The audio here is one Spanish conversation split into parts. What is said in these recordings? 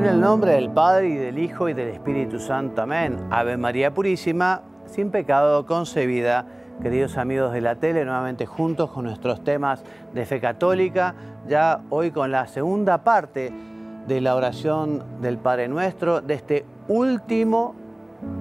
En el nombre del Padre y del Hijo y del Espíritu Santo. Amén. Ave María Purísima, sin pecado concebida. Queridos amigos de la tele, nuevamente juntos con nuestros temas de fe católica, ya hoy con la segunda parte de la oración del Padre Nuestro, de este último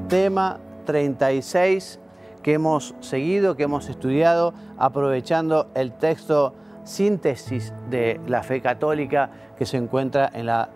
tema 36 que hemos seguido, que hemos estudiado, aprovechando el texto síntesis de la fe católica que se encuentra en la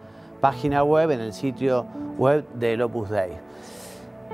página web, en el sitio web del Opus Dei.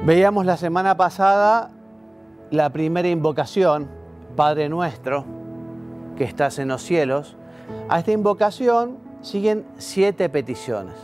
Veíamos la semana pasada la primera invocación, Padre nuestro, que estás en los cielos. A esta invocación siguen siete peticiones.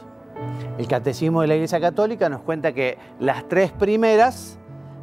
El Catecismo de la Iglesia Católica nos cuenta que las tres primeras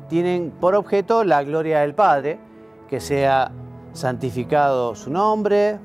tienen por objeto la gloria del Padre, que sea santificado su nombre,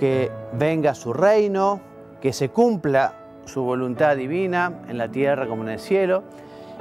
que venga su reino, que se cumpla su voluntad divina en la tierra como en el cielo.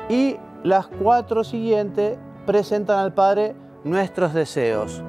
Y las cuatro siguientes presentan al Padre nuestros deseos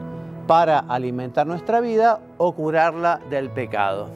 para alimentar nuestra vida o curarla del pecado.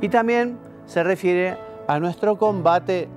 Y también se refiere a nuestro combate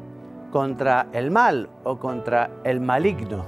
contra el mal o contra el maligno.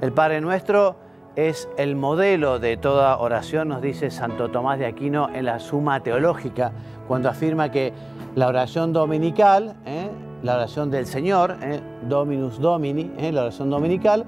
El Padre nuestro es el modelo de toda oración, nos dice Santo Tomás de Aquino en la Suma Teológica, cuando afirma que la oración dominical, ¿eh? la oración del Señor, ¿eh? Dominus Domini, ¿eh? la oración dominical,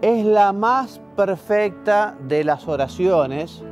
es la más perfecta de las oraciones,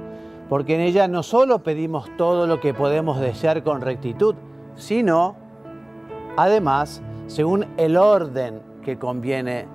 porque en ella no solo pedimos todo lo que podemos desear con rectitud, sino, además, según el orden que conviene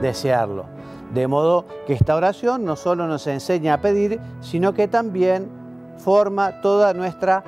desearlo. De modo que esta oración no solo nos enseña a pedir, sino que también forma toda nuestra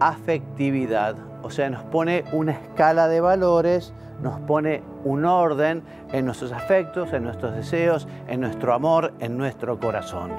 afectividad. O sea, nos pone una escala de valores, nos pone un orden en nuestros afectos, en nuestros deseos, en nuestro amor, en nuestro corazón.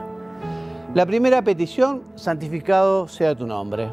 La primera petición, santificado sea tu nombre.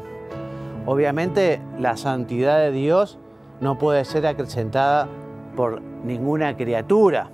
Obviamente la santidad de Dios no puede ser acrecentada por ninguna criatura.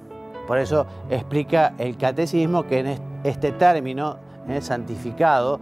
Por eso explica el catecismo que en este término, eh, santificado,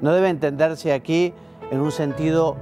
no debe entenderse aquí en un sentido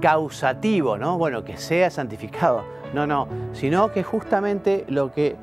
causativo, ¿no? Bueno, que sea santificado. No, no, sino que justamente lo que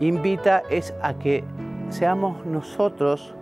invita es a que seamos nosotros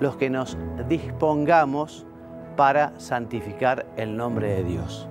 los que nos dispongamos para santificar el nombre de Dios.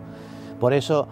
Por eso,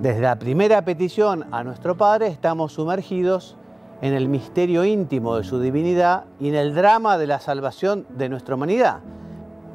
desde la primera petición a nuestro Padre estamos sumergidos en el misterio íntimo de su divinidad y en el drama de la salvación de nuestra humanidad.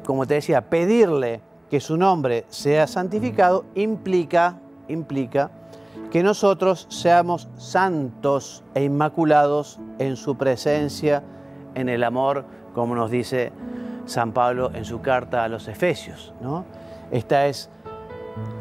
Como te decía, pedirle que su nombre sea santificado implica, implica que nosotros seamos santos e inmaculados en su presencia, en el amor, como nos dice San Pablo en su carta a los Efesios. ¿no? Esta es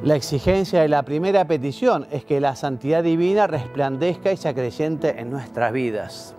la exigencia de la primera petición, es que la santidad divina resplandezca y se acreciente en nuestras vidas.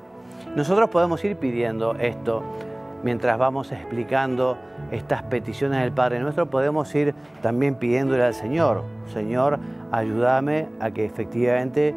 Nosotros podemos ir pidiendo esto mientras vamos explicando estas peticiones del Padre Nuestro, podemos ir también pidiéndole al Señor, Señor, ayúdame a que efectivamente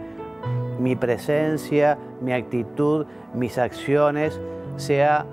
mi presencia, mi actitud, mis acciones sea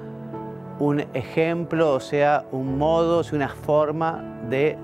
un ejemplo, sea un modo, sea una forma de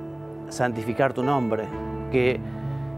santificar tu nombre, que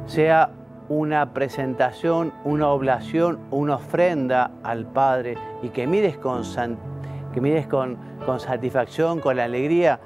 sea una presentación, una oblación, una ofrenda al Padre y que mires con que mires con, con satisfacción, con la alegría,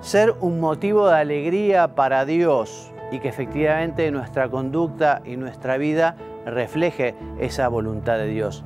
ser un motivo de alegría para Dios y que efectivamente nuestra conducta y nuestra vida refleje esa voluntad de Dios.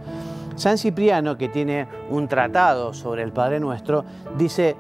San Cipriano, que tiene un tratado sobre el Padre Nuestro, dice,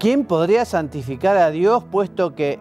¿quién podría santificar a Dios puesto que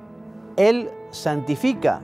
Él santifica?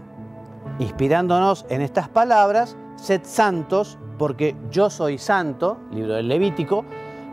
Inspirándonos en estas palabras, sed santos porque yo soy santo, libro del Levítico,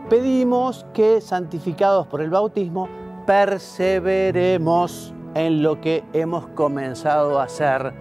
pedimos que, santificados por el bautismo, perseveremos en lo que hemos comenzado a hacer.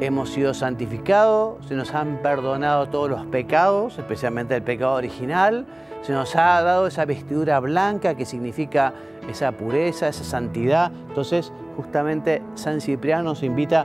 Hemos sido santificados, se nos han perdonado todos los pecados, especialmente el pecado original, se nos ha dado esa vestidura blanca que significa esa pureza, esa santidad. Entonces, justamente San Cipriano nos invita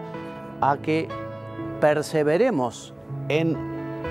a que perseveremos en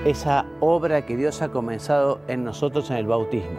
esa obra que Dios ha comenzado en nosotros en el bautismo.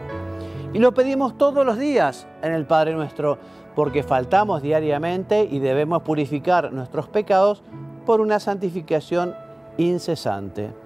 Y lo pedimos todos los días en el Padre nuestro, porque faltamos diariamente y debemos purificar nuestros pecados por una santificación incesante.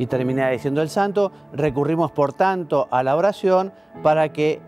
Y termina diciendo el santo, recurrimos por tanto a la oración para que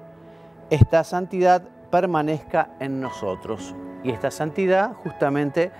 esta santidad permanezca en nosotros. Y esta santidad justamente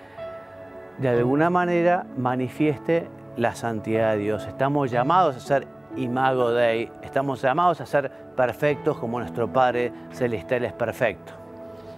de alguna manera manifieste la santidad de Dios. Estamos llamados a ser imago Dei, estamos llamados a ser perfectos como nuestro Padre Celestial es perfecto.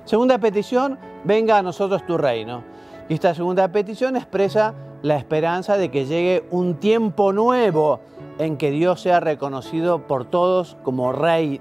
Segunda petición, venga a nosotros tu reino. Y esta segunda petición expresa la esperanza de que llegue un tiempo nuevo en que Dios sea reconocido por todos como Rey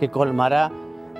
que colmará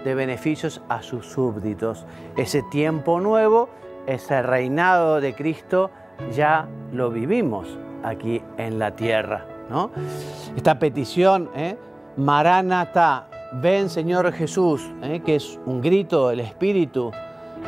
de beneficios a sus súbditos. Ese tiempo nuevo, ese reinado de Cristo, ya lo vivimos aquí en la tierra. ¿no? Esta petición, ¿eh? Maranatha, ven Señor Jesús, ¿eh? que es un grito del Espíritu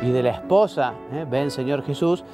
y de la esposa, ¿eh? ven Señor Jesús,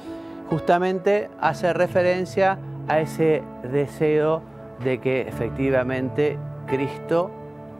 justamente hace referencia a ese deseo de que efectivamente Cristo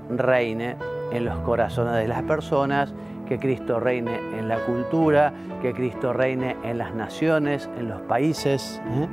reine en los corazones de las personas, que Cristo reine en la cultura, que Cristo reine en las naciones, en los países. ¿eh?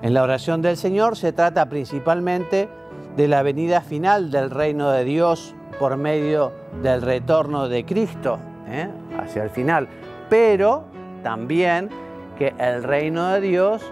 En la oración del Señor se trata principalmente de la venida final del reino de Dios por medio del retorno de Cristo ¿eh? hacia el final, pero también que el reino de Dios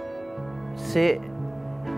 se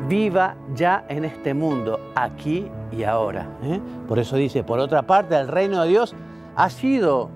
viva ya en este mundo, aquí y ahora. ¿eh? Por eso dice, por otra parte, el reino de Dios ha sido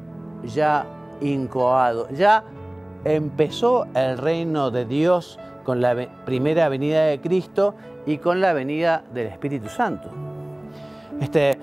ya incoado, ya empezó el reino de Dios con la primera venida de Cristo y con la venida del Espíritu Santo. Este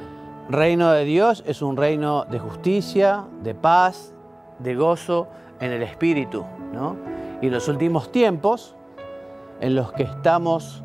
reino de Dios es un reino de justicia, de paz, de gozo en el Espíritu. Y los últimos tiempos en los que estamos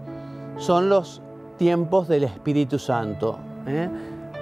son los tiempos del Espíritu Santo. ¿eh?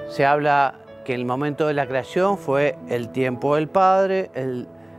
Se habla que el momento de la creación fue el tiempo del Padre,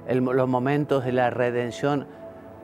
los momentos de la redención,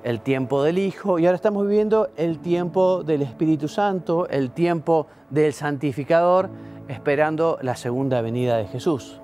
el tiempo del Hijo, y ahora estamos viviendo el tiempo del Espíritu Santo, el tiempo del Santificador, esperando la segunda venida de Jesús.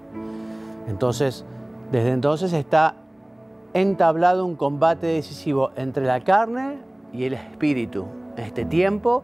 Entonces, desde entonces está entablado un combate decisivo entre la carne y el Espíritu. En este tiempo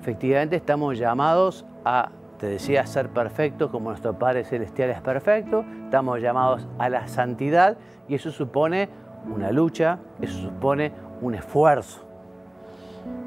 Efectivamente estamos llamados a, te decía, ser perfectos como nuestro Padre Celestial es perfecto, estamos llamados a la santidad y eso supone una lucha, eso supone un esfuerzo.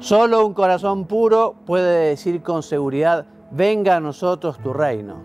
Solo un corazón puro puede decir con seguridad, venga a nosotros tu reino.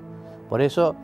Por eso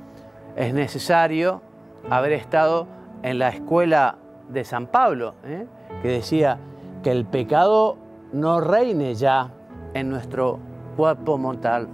es necesario haber estado en la escuela de San Pablo, ¿eh? que decía que el pecado no reine ya en nuestro cuerpo mortal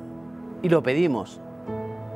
y lo pedimos.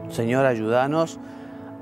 Señor, ayúdanos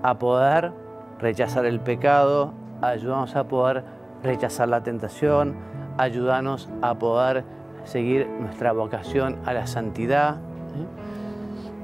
a poder rechazar el pecado, ayúdanos a poder rechazar la tentación, ayúdanos a poder seguir nuestra vocación a la santidad. ¿eh?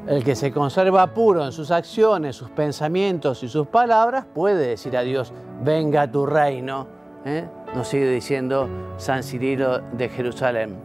El que se conserva puro en sus acciones, sus pensamientos y sus palabras puede decir a Dios, venga tu reino. ¿eh? Nos sigue diciendo San Cirilo de Jerusalén.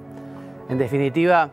En definitiva,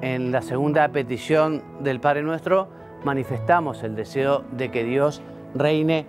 en la segunda petición del Padre Nuestro manifestamos el deseo de que Dios reine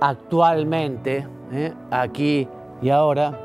actualmente, ¿eh? aquí y ahora,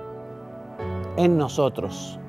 en nosotros,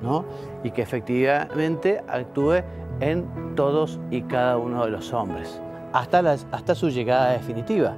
y que efectivamente actúe en todos y cada uno de los hombres, hasta, hasta su llegada definitiva.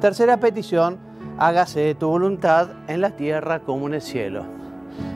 Tercera petición, hágase tu voluntad en la tierra como en el cielo.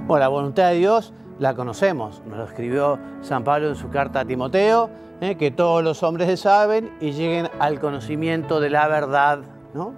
Bueno, la voluntad de Dios la conocemos, nos lo escribió San Pablo en su carta a Timoteo, ¿eh? que todos los hombres se saben y lleguen al conocimiento de la verdad. ¿no?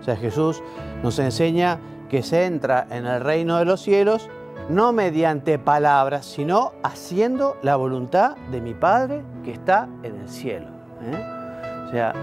O sea, Jesús nos enseña que se entra en el reino de los cielos no mediante palabras, sino haciendo la voluntad de mi Padre que está en el cielo. ¿eh? O sea,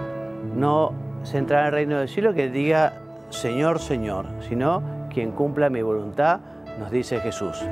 no se entra en el reino del cielo que diga Señor, Señor, sino quien cumpla mi voluntad, nos dice Jesús.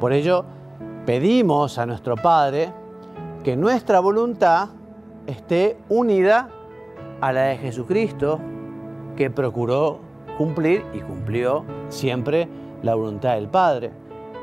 Por ello, pedimos a nuestro Padre que nuestra voluntad esté unida a la de Jesucristo, que procuró cumplir y cumplió siempre la voluntad del Padre,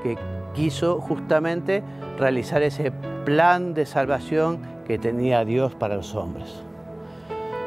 que quiso justamente realizar ese plan de salvación que tenía Dios para los hombres.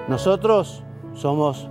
Nosotros somos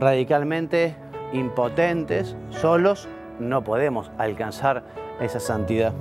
radicalmente impotentes, solos no podemos alcanzar esa santidad.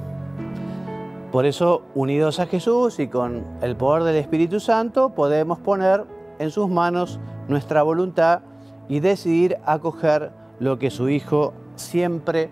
Por eso, unidos a Jesús y con el poder del Espíritu Santo, podemos poner en sus manos nuestra voluntad y decidir acoger lo que su Hijo siempre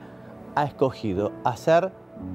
ha escogido, hacer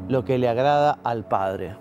lo que le agrada al Padre.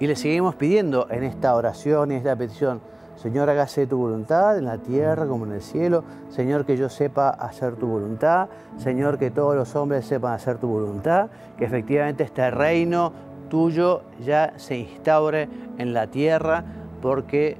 Y le seguimos pidiendo en esta oración y esta petición, Señor, hágase tu voluntad en la tierra como en el cielo. Señor, que yo sepa hacer tu voluntad. Señor, que todos los hombres sepan hacer tu voluntad. Que efectivamente este reino tuyo ya se instaure en la tierra porque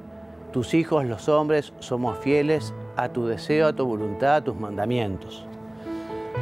tus hijos, los hombres, somos fieles a tu deseo, a tu voluntad, a tus mandamientos.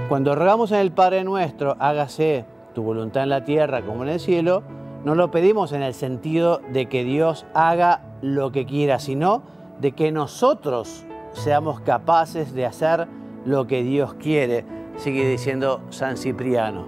Cuando rogamos en el Padre nuestro, hágase tu voluntad en la tierra como en el cielo, no lo pedimos en el sentido de que Dios haga lo que quiera, sino de que nosotros seamos capaces de hacer lo que Dios quiere, sigue diciendo San Cipriano.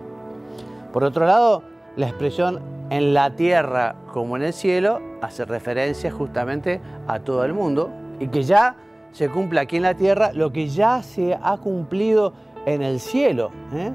Por otro lado, la expresión en la tierra como en el cielo hace referencia justamente a todo el mundo y que ya se cumple aquí en la tierra lo que ya se ha cumplido en el cielo, ¿eh?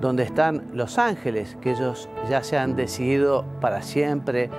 donde están los ángeles, que ellos ya se han decidido para siempre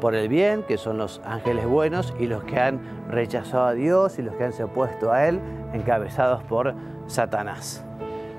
por el bien, que son los ángeles buenos, y los que han rechazado a Dios y los que han se opuesto a Él, encabezados por Satanás.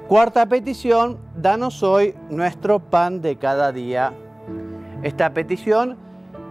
Cuarta petición, danos hoy nuestro pan de cada día. Esta petición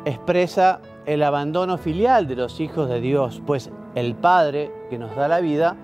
expresa el abandono filial de los hijos de Dios, pues el Padre que nos da la vida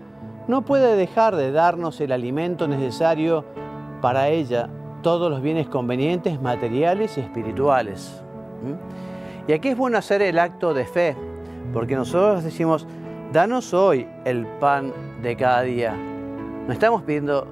no puede dejar de darnos el alimento necesario para ella, todos los bienes convenientes materiales y espirituales. Y aquí es bueno hacer el acto de fe, porque nosotros decimos, danos hoy el pan de cada día. No estamos pidiendo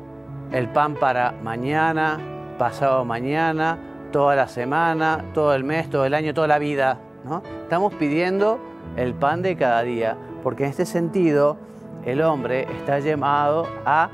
el pan para mañana, pasado mañana, toda la semana, todo el mes, todo el año, toda la vida. ¿no? Estamos pidiendo el pan de cada día, porque en este sentido el hombre está llamado a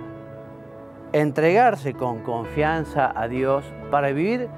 entregarse con confianza a Dios para vivir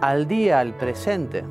al día, al presente.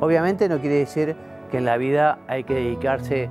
Obviamente no quiere decir que en la vida hay que dedicarse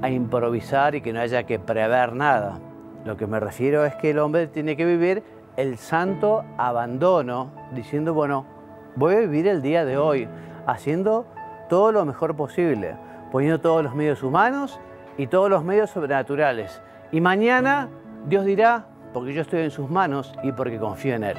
a improvisar y que no haya que prever nada. Lo que me refiero es que el hombre tiene que vivir el santo abandono, diciendo, bueno, voy a vivir el día de hoy, haciendo todo lo mejor posible, poniendo todos los medios humanos y todos los medios sobrenaturales. Y mañana Dios dirá, porque yo estoy en sus manos y porque confío en Él.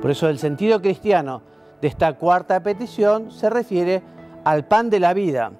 Por eso el sentido cristiano de esta cuarta petición se refiere al pan de la vida.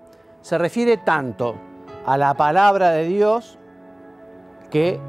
Se refiere tanto a la palabra de Dios que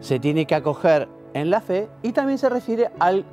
se tiene que acoger en la fe y también se refiere al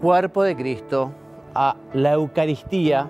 cuerpo de Cristo, a la Eucaristía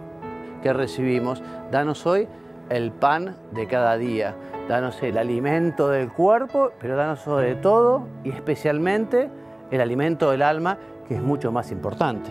que recibimos. Danos hoy el pan de cada día. Danos el alimento del cuerpo, pero danos sobre todo y especialmente el alimento del alma, que es mucho más importante.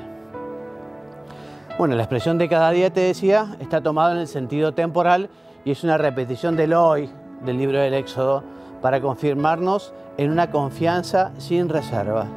Bueno, la expresión de cada día, te decía, está tomada en el sentido temporal y es una repetición del hoy del libro del Éxodo para confirmarnos en una confianza sin reserva.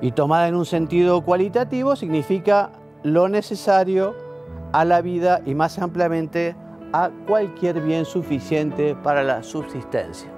Y tomada en un sentido cualitativo significa lo necesario a la vida y más ampliamente a cualquier bien suficiente para la subsistencia.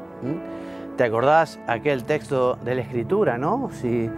¿Te acordás aquel texto de la Escritura, no? Si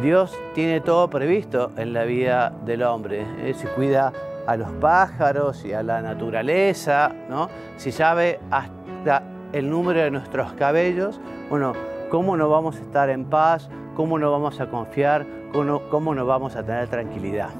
Dios tiene todo previsto en la vida del hombre, ¿eh? si cuida a los pájaros y a la naturaleza, ¿no? Si sabe hasta el número de nuestros cabellos, bueno, ¿cómo no vamos a estar en paz? ¿Cómo no vamos a confiar? ¿Cómo cómo no vamos a tener tranquilidad?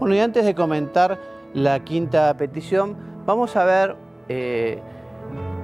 Bueno, y antes de comentar la quinta petición, Vamos a ver eh,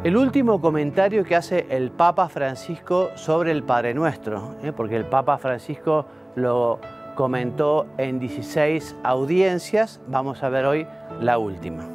el último comentario que hace el Papa Francisco sobre el Padre Nuestro, ¿eh? porque el Papa Francisco lo comentó en 16 audiencias. Vamos a ver hoy la última.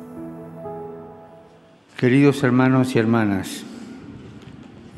Queridos hermanos y hermanas,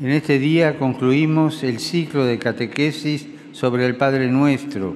en este día concluimos el ciclo de catequesis sobre el Padre Nuestro,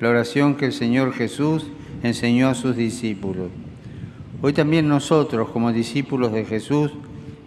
la oración que el Señor Jesús enseñó a sus discípulos. Hoy también nosotros, como discípulos de Jesús,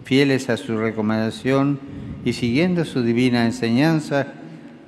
fieles a su recomendación y siguiendo su divina enseñanza,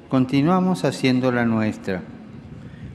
continuamos haciendo la nuestra.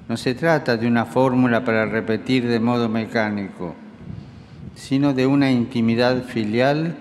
No se trata de una fórmula para repetir de modo mecánico. sino de una intimidad filial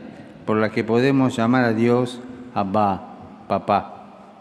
por la que podemos llamar a Dios Abba, papá.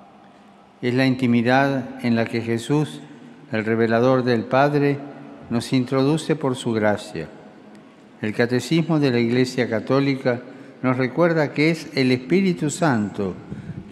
Es la intimidad en la que Jesús, el revelador del Padre, nos introduce por su gracia. El Catecismo de la Iglesia Católica nos recuerda que es el Espíritu Santo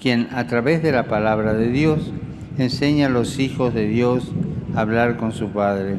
quien a través de la palabra de Dios enseña a los hijos de Dios a hablar con su Padre.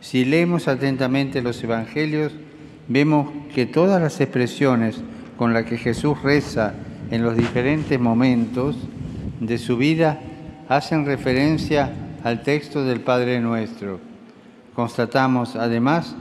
Si leemos atentamente los Evangelios, vemos que todas las expresiones con las que Jesús reza en los diferentes momentos de su vida hacen referencia al texto del Padre Nuestro. Constatamos además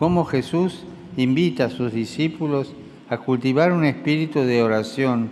cómo Jesús invita a sus discípulos a cultivar un espíritu de oración,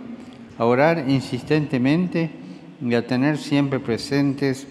a orar insistentemente y a tener siempre presentes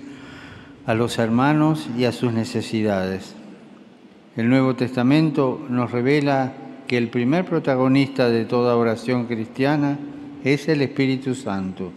a los hermanos y a sus necesidades. El Nuevo Testamento nos revela que el primer protagonista de toda oración cristiana es el Espíritu Santo,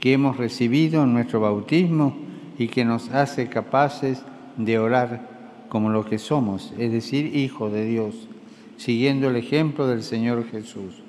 que hemos recibido en nuestro bautismo y que nos hace capaces de orar como lo que somos, es decir, hijos de Dios, siguiendo el ejemplo del Señor Jesús.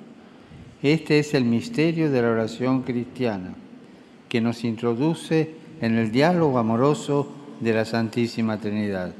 Este es el misterio de la oración cristiana, que nos introduce en el diálogo amoroso de la Santísima Trinidad.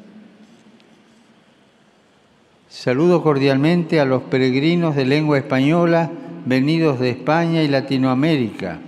Saludo cordialmente a los peregrinos de lengua española venidos de España y Latinoamérica.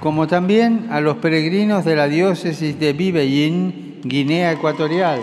Como también a los peregrinos de la diócesis de Bibeín, Guinea Ecuatorial.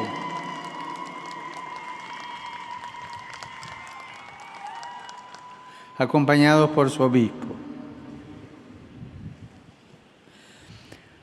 acompañados por su obispo.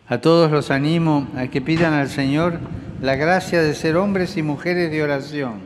A todos los animo a que pidan al Señor la gracia de ser hombres y mujeres de oración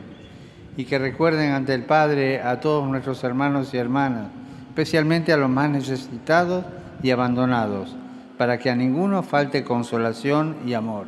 y que recuerden ante el Padre a todos nuestros hermanos y hermanas, especialmente a los más necesitados y abandonados, para que a ninguno falte consolación y amor.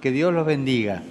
Que Dios los bendiga.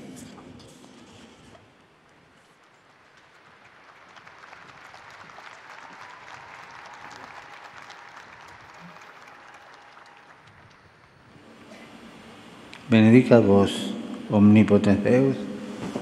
Benedicat vos, omnipotens Deus,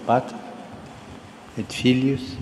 Pater, et Filius,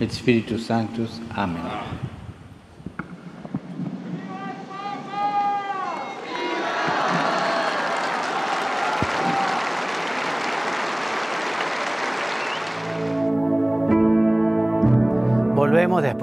et Spiritus Sanctus. Amén.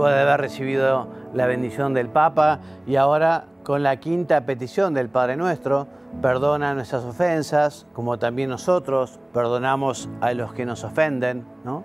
Después de haber recibido la bendición del Papa y ahora con la quinta petición del Padre Nuestro perdona nuestras ofensas, como también nosotros perdonamos a los que nos ofenden. ¿no?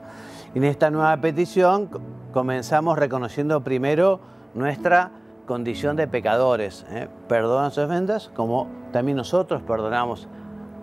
En esta nueva petición comenzamos reconociendo primero nuestra condición de pecadores. ¿eh? Perdona nuestras ofensas, como también nosotros perdonamos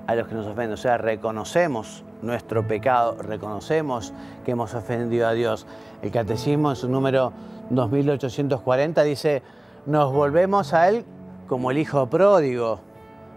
a los que nos ofenden. O sea, reconocemos nuestro pecado, reconocemos que hemos ofendido a Dios. El Catecismo en su número 2840 dice, nos volvemos a Él como el Hijo pródigo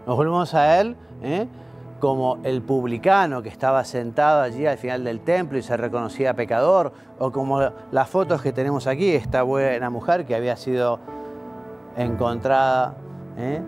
nos volvemos a él ¿eh? como el publicano que estaba sentado allí al final del templo y se reconocía pecador, o como las fotos que tenemos aquí, esta buena mujer que había sido encontrada ¿eh?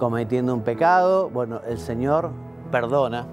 Cometiendo un pecado. Bueno, el Señor perdona,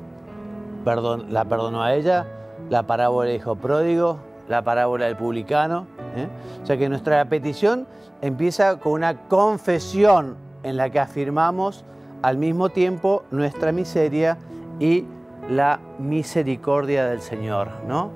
la perdonó a ella, la parábola del hijo pródigo, la parábola del publicano. ¿eh? O sea que nuestra petición empieza con una confesión en la que afirmamos al mismo tiempo nuestra miseria y la misericordia del Señor. ¿no?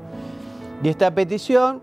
Y esta petición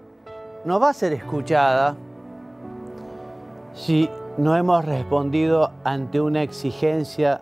no va a ser escuchada si no hemos respondido ante una exigencia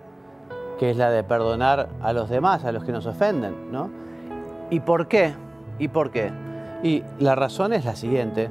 que es la de perdonar a los demás, a los que nos ofenden. ¿no? ¿Y por qué? ¿Y por qué? Y la razón es la siguiente.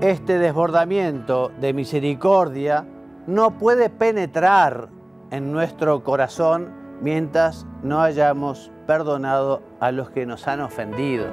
Este desbordamiento de misericordia no puede penetrar en nuestro corazón mientras no hayamos perdonado a los que nos han ofendido.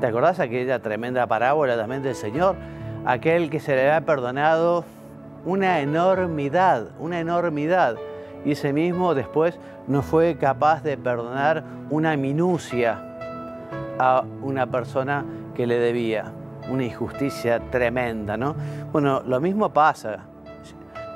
¿Te acordás aquella tremenda parábola también del Señor? Aquel que se le ha perdonado una enormidad, una enormidad. Y ese mismo después no fue capaz de perdonar una minucia a una persona que le debía. Una injusticia tremenda, ¿no? Bueno, lo mismo pasa.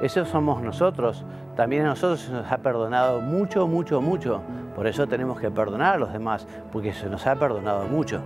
Esos somos nosotros también a nosotros se nos ha perdonado mucho, mucho, mucho. Por eso tenemos que perdonar a los demás, porque se nos ha perdonado mucho.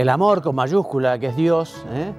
El amor con mayúscula, que es Dios, ¿eh?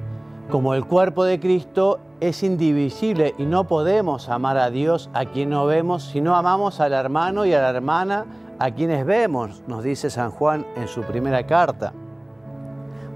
como el cuerpo de Cristo, es indivisible y no podemos amar a Dios a quien no vemos, si no amamos al hermano y a la hermana a quienes vemos, nos dice San Juan en su primera carta.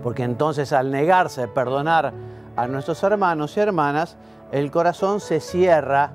Porque entonces al negarse a perdonar a nuestros hermanos y hermanas, el corazón se cierra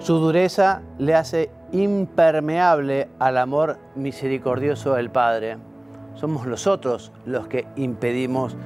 su dureza le hace impermeable al amor misericordioso del Padre. Somos nosotros los que impedimos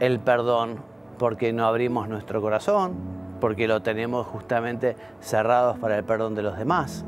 el perdón porque no abrimos nuestro corazón, porque lo tenemos justamente cerrados para el perdón de los demás.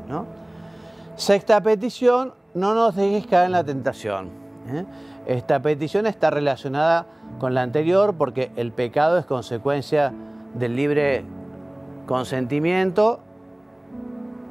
Sexta petición, no nos dejes caer en la tentación. ¿eh? Esta petición está relacionada con la anterior porque el pecado es consecuencia del libre consentimiento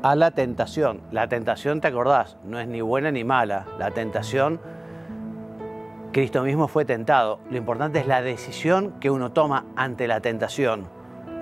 a la tentación. La tentación, te acordás, no es ni buena ni mala. La tentación, Cristo mismo fue tentado. Lo importante es la decisión que uno toma ante la tentación.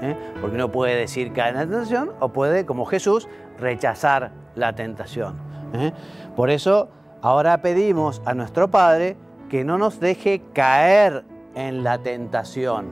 ¿eh? Porque uno puede decir caer en la tentación o puede, como Jesús, rechazar la tentación. ¿eh? Por eso, ahora pedimos a nuestro Padre que no nos deje caer en la tentación.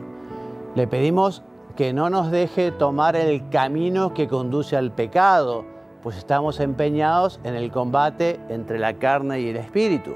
Le pedimos que no nos deje tomar el camino que conduce al pecado, pues estamos empeñados en el combate entre la carne y el espíritu.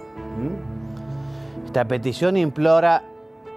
Esta petición implora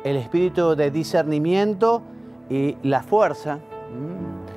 el espíritu de discernimiento y la fuerza.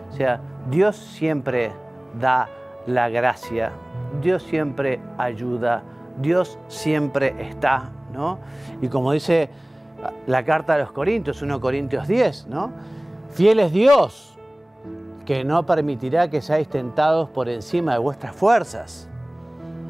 O sea, Dios siempre da la gracia, Dios siempre ayuda, Dios siempre está, ¿no? Y como dice la carta de los Corintios, 1 Corintios 10, ¿no? Fiel es Dios, que no permitirá que seáis tentados por encima de vuestras fuerzas.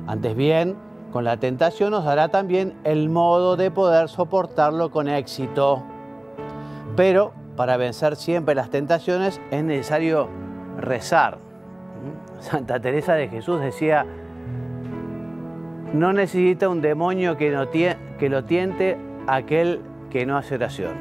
Antes bien, con la tentación os dará también el modo de poder soportarlo con éxito. Pero para vencer siempre las tentaciones es necesario rezar. Santa Teresa de Jesús decía, no necesita un demonio que, lo tiente aquel que no hace oración.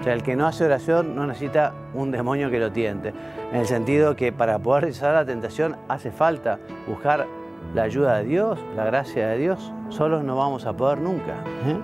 O sea, el que no hace oración no necesita un demonio que lo tiente. En el sentido que para poder realizar la tentación hace falta buscar la ayuda de Dios, la gracia de Dios. Solos no vamos a poder nunca. ¿eh?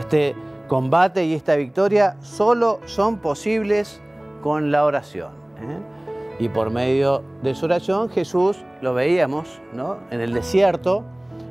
Este combate y esta victoria solo son posibles con la oración. ¿eh? Y por medio de su oración Jesús, lo veíamos ¿no? en el desierto,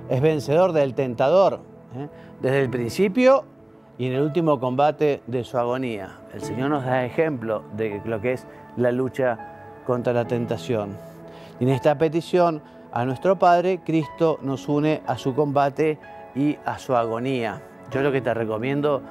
es vencedor del tentador. ¿eh? Desde el principio y en el último combate de su agonía. El Señor nos da ejemplo de lo que es la lucha contra la tentación. Y en esta petición a nuestro Padre, Cristo nos une a su combate y a su agonía. Yo lo que te recomiendo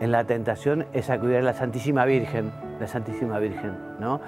en la tentación es acudir a la Santísima Virgen, la Santísima Virgen, ¿no?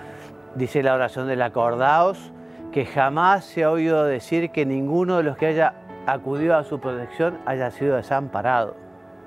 Dice la oración del acordaos que jamás se ha oído decir que ninguno de los que haya acudido a su protección haya sido desamparado.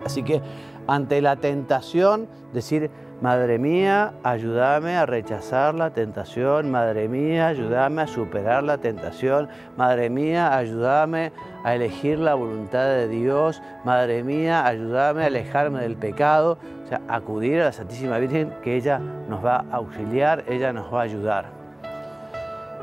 Así que ante la tentación, decir, Madre mía, ayúdame a rechazar la tentación, Madre mía, ayúdame a superar la tentación, Madre mía, ayúdame a elegir la voluntad de Dios, Madre mía, ayúdame a alejarme del pecado, o sea, acudir a la Santísima Virgen que ella nos va a auxiliar, ella nos va a ayudar.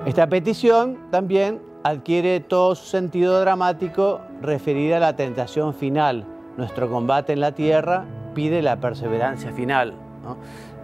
Esta petición también adquiere todo su sentido dramático referida a la tentación final, nuestro combate en la tierra pide la perseverancia final.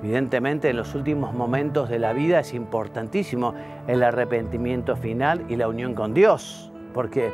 Evidentemente en los últimos momentos de la vida es importantísimo el arrepentimiento final y la unión con Dios, porque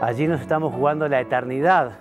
allí nos estamos jugando la eternidad.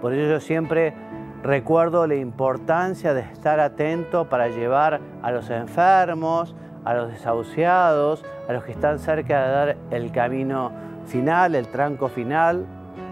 Por eso yo siempre recuerdo la importancia de estar atento para llevar a los enfermos, a los desahuciados, a los que están cerca de dar el camino final, el tranco final,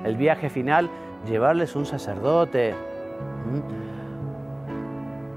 el viaje final, llevarles un sacerdote.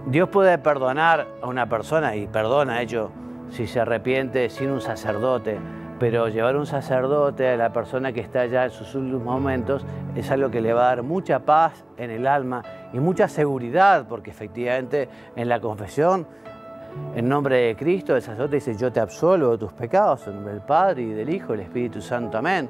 Dios puede perdonar a una persona y perdona ello si se arrepiente sin un sacerdote, pero llevar un sacerdote a la persona que está ya en sus últimos momentos es algo que le va a dar mucha paz en el alma y mucha seguridad, porque efectivamente en la confesión en nombre de Cristo, el sacerdote dice, yo te absolvo de tus pecados, en nombre del Padre y del Hijo y del Espíritu Santo, amén.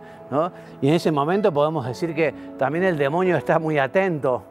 Y en ese momento podemos decir que también el demonio está muy atento.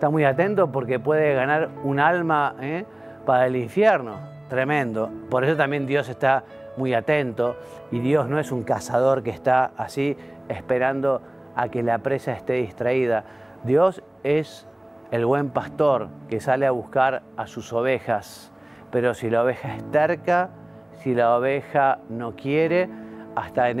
Está muy atento porque puede ganar un alma ¿eh? para el infierno. tremendo. Por eso también Dios está muy atento y Dios no es un cazador que está así esperando a que la presa esté distraída. Dios es el buen pastor que sale a buscar a sus ovejas, pero si la oveja es terca, si la oveja no quiere, hasta en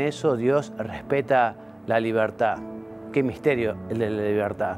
eso Dios respeta la libertad. Qué misterio el de la libertad.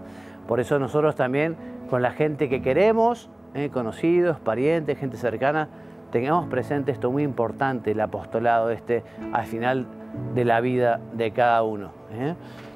Por eso nosotros también con la gente que queremos, eh, conocidos, parientes, gente cercana, tengamos presente esto muy importante, el apostolado este al final de la vida de cada uno. ¿eh?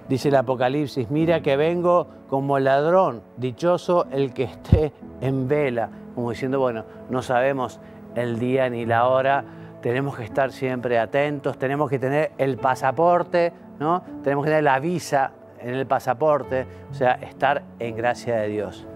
Dice el Apocalipsis, mira que vengo como ladrón, dichoso el que esté en vela, como diciendo, bueno, no sabemos el día ni la hora, tenemos que estar siempre atentos, tenemos que tener el pasaporte, ¿no? tenemos que tener la visa en el pasaporte, o sea, estar en gracia de Dios.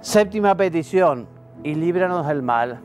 Séptima petición, y líbranos del mal.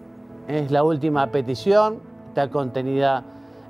Es la última petición, está contenida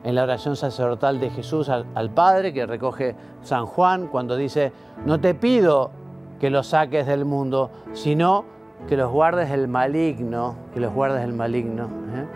en la oración sacerdotal de Jesús al, Padre, que recoge San Juan cuando dice, no te pido que los saques del mundo, sino que los guardes del maligno, que los guardes del maligno. ¿eh?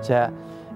O sea,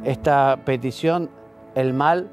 esta petición, el mal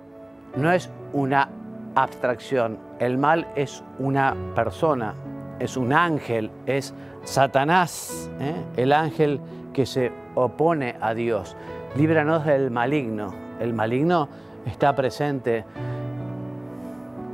no es una abstracción, el mal es una persona, es un ángel, es Satanás, ¿eh? el ángel que se opone a Dios. Líbranos del maligno el maligno está presente.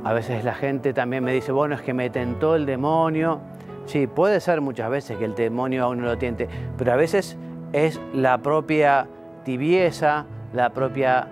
A veces la gente también me dice, bueno, es que me tentó el demonio. Sí, puede ser muchas veces que el demonio aún no lo tiente, pero a veces es la propia tibieza, la propia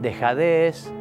dejadez,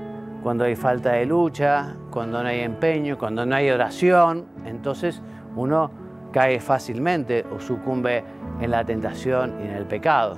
cuando hay falta de lucha, cuando no hay empeño, cuando no hay oración, entonces uno cae fácilmente o sucumbe en la tentación y en el pecado.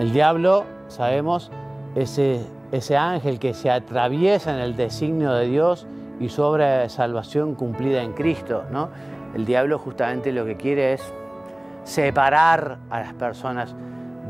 El diablo, sabemos, ese, ese ángel que se atraviesa en el designio de Dios y su obra de salvación cumplida en Cristo. El diablo justamente lo que quiere es separar a las personas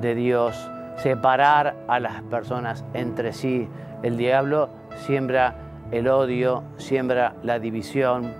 de Dios, separar a las personas entre sí. El diablo siembra el odio, siembra la división.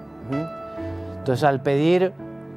Entonces al pedir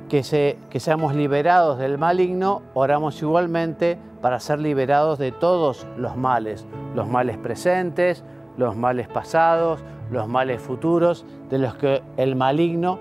que, se, que seamos liberados del maligno, oramos igualmente para ser liberados de todos los males, los males presentes, los males pasados, los males futuros, de los que el maligno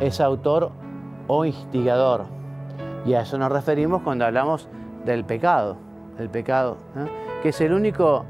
es autor o instigador. Y a eso nos referimos cuando hablamos del pecado, el pecado, que es el único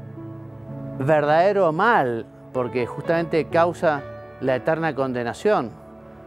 verdadero mal, porque justamente causa la eterna condenación.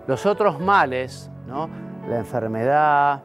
Los otros males, ¿no? la enfermedad,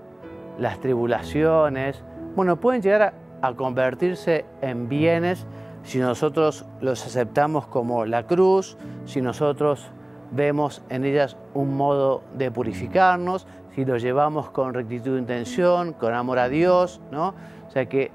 las tribulaciones, bueno, pueden llegar a, convertirse en bienes si nosotros los aceptamos como la cruz, si nosotros vemos en ellas un modo de purificarnos, si los llevamos con rectitud de intención, con amor a Dios, ¿no? O sea que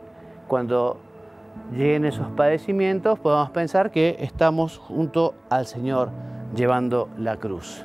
cuando lleguen esos padecimientos podemos pensar que estamos junto al Señor llevando la cruz.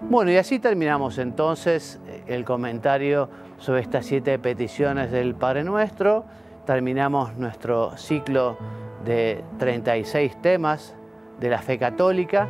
Bueno, y así terminamos entonces el comentario sobre estas siete peticiones del Padre Nuestro. Terminamos nuestro ciclo de 36 temas de la fe católica.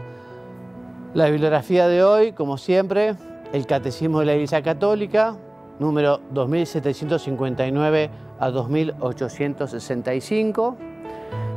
La bibliografía de hoy, como siempre, el Catecismo de la Iglesia Católica, número 2759 a 2865.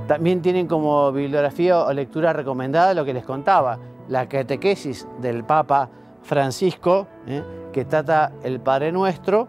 También tienen como bibliografía o lectura recomendada lo que les contaba, la catequesis del Papa Francisco, ¿eh? que trata el Padre Nuestro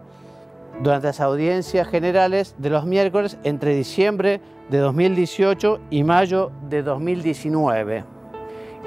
durante las audiencias generales de los miércoles entre diciembre de 2018 y mayo de 2019.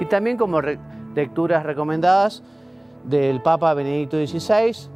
Y también como lecturas recomendadas del Papa Benedicto XVI.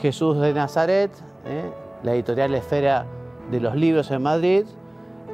Jesús de Nazaret, ¿eh? La editorial Esfera de los Libros en Madrid,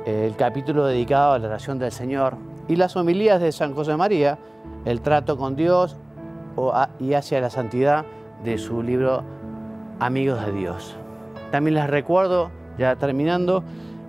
el capítulo dedicado a la oración del Señor y las homilías de San José María, el trato con Dios y hacia la santidad de su libro Amigos de Dios. También les recuerdo, ya terminando,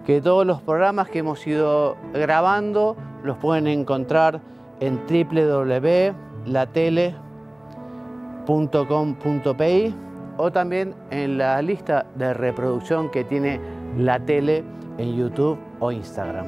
que todos los programas que hemos ido grabando los pueden encontrar en www.latele.com.pi o también en la lista de reproducción que tiene la tele en YouTube o Instagram.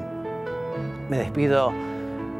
Me despido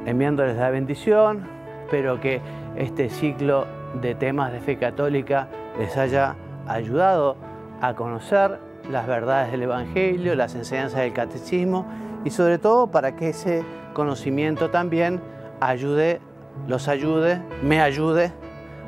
enviándoles la bendición, espero que este ciclo de temas de fe católica les haya ayudado a conocer las verdades del Evangelio, las enseñanzas del catecismo y sobre todo para que ese conocimiento también ayude, los ayude, me ayude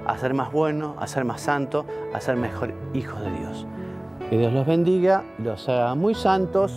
a ser más bueno, a ser más santo, a ser mejor hijo de Dios. Que Dios los bendiga, los haga muy santos.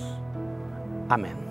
Amén.